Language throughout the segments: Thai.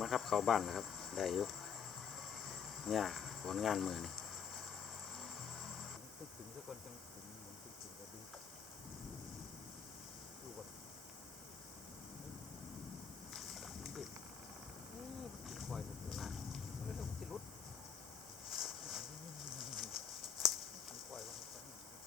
มาครับเข้าบ้านนะครับ ได้อยู่เนี่ยผลงานมือนี่ ตึกถึงสักคนจังผมเหมือนตึกถึงก็ดูดูก่อนนี่นี่มันควายผมเลยนะมันก็ต้องติดรถมันควายว่ามันไปไหน มา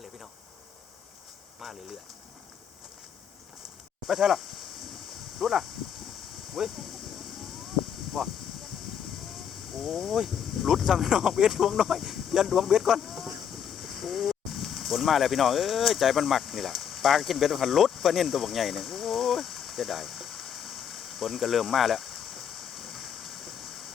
เลยพี่น้องมาเรื่อยไปใช่ล่ะรุดล่ะเว้ยบ่โอ้ยรุดซ้ำพี่น้องเบ็ดดวงน้อยยันดวงเบ็ดก่อนโอ้ยฝนมาแล้วพี่น้องเอ้ยใจมันหมักนี่แหละปลากินเบ็ดหันรุดปลานิ่นตัวบักใหญ่เนี่ยโอ้ยจะได้ฝนก็เริ่มมาแล้ว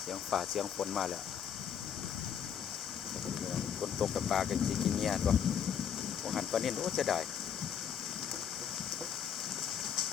เสียงฝ่าเสียงฝนมาแล้ว ตกกับปลากันสิกินเงียตัวพวกหันปลานิ่นโอ้จะได้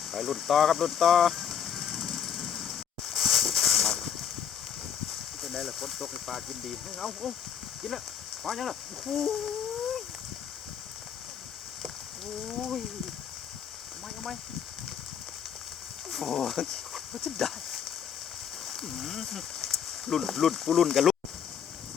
ไปรุ่นต่อครับรุ่นต่อเป็นไงล่ะฝนตกให้ปลากินดีเอาเอากินแล้วปลายังล่ะโอ้ยโอ้ยทำไมทำไมโอ้ยมันจะได้รุ่นรุ่นกูรุ่นกันรุ่น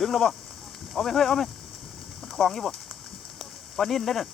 ดึงแล้วบ่เอาไหมเฮ้ยเอาไหม มันคลองอยู่บ่ปลานิ่นได้น่ะ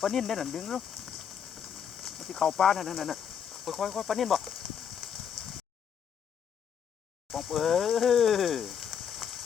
ปลานิ่นได้น่ะดึงลูกมันสิเข่าป้านั่นนั่นนั่นค่อยค่อยค่อยปลานิ่นบ่ปองเออ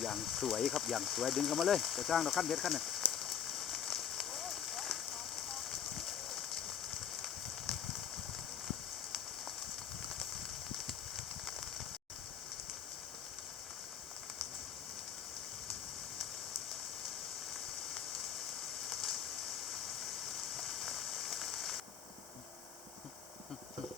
อย่างสวยครับอย่างสวยดึงเข้ามาเลยจะจ้างเราขั้นเด็ดขั้นน่ะ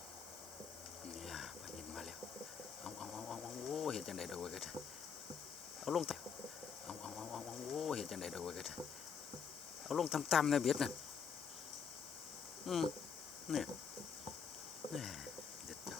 เนี่ยปลานิ่นมาแล้วเอาเอาเอาเอาเอาโอ้เห็นจังไดเด้อเว้ยกัน เอาลงตเอาเอาเอาเอาโอ้เห็นจังไดเด้อเว้ยกันเอาลงต่ำๆนะเบ็ดน่ะอืมเนี่ยเนี่ยเด็ดจ้ะ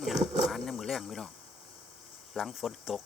เนี่ยร้านในมือแรงพี่น้องหลังฝนตก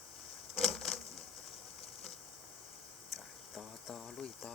ต่อต่อลุยต่อ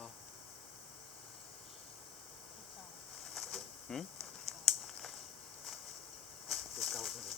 ตัวเก่าเลย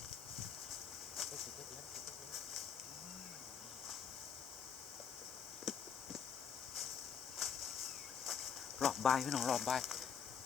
รอบบ่ายพี่น้องรอบบ่าย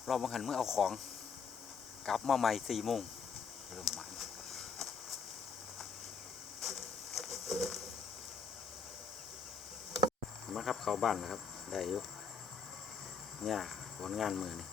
รอบบังหันเมื่อเอาของ กลับมาใหม่สี่โมงเริ่มมันมาครับเข้าบ้านนะครับ ได้ยู่เนี่ยผลงานมือนี่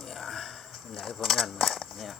เนี่ยมันได้ผลงานมือเนี่ย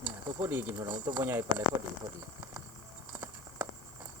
เนี่ยตัวพอดีกินพี่น้องตัวพ่ใหญ่ปานใดพอดีพอดี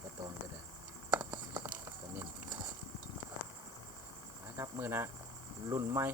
กระตองก็ได้ตัวนี้ นะ ครับมือนะรุ่นใหม่